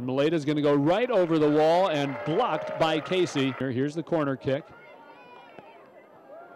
plate is going to go right over the wall and blocked by Casey. Here's the corner kick.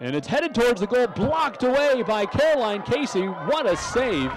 And it's headed towards the goal, blocked away by Caroline Casey. What a save!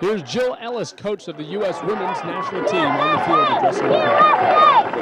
Here's Jill Ellis, coach of the U.S. women's national team, on the field addressing the crowd.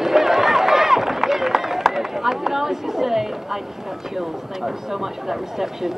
I can honestly say I got chills. Thank you so much for that reception.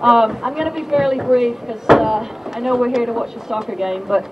Um, I'm going to be fairly brief because uh, I know we're here to watch a soccer game, but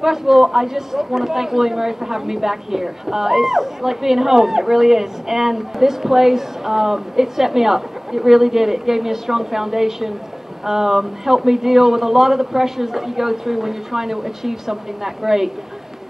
first of all, I just want to thank William and Mary for having me back here. Uh, it's like being home, it really is. And this place, um, it set me up. It really did. It gave me a strong foundation. Um, helped me deal with a lot of the pressures that you go through when you're trying to achieve something that great.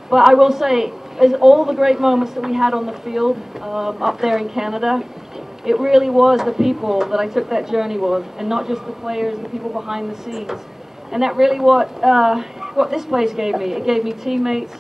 But I will say, as all the great moments that we had on the field um, up there in Canada, it really was the people that I took that journey with, and not just the players, the people behind the scenes. And that really what uh, what this place gave me. It gave me teammates.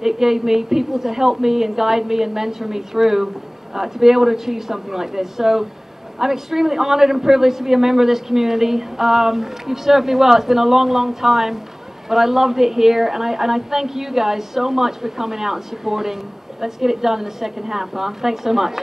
It gave me people to help me and guide me and mentor me through uh, to be able to achieve something like this. So I'm extremely honored and privileged to be a member of this community. Um, you've served me well. It's been a long, long time, but I loved it here, and I and I thank you guys so much for coming out and supporting. Let's get it done in the second half, huh? Thanks so much.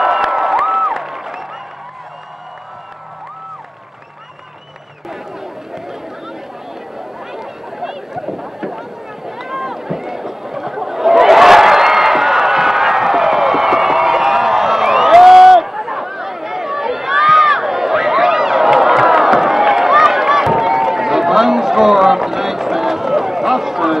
Final score of tonight's match, Hofstra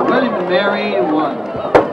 2, William and Mary 1.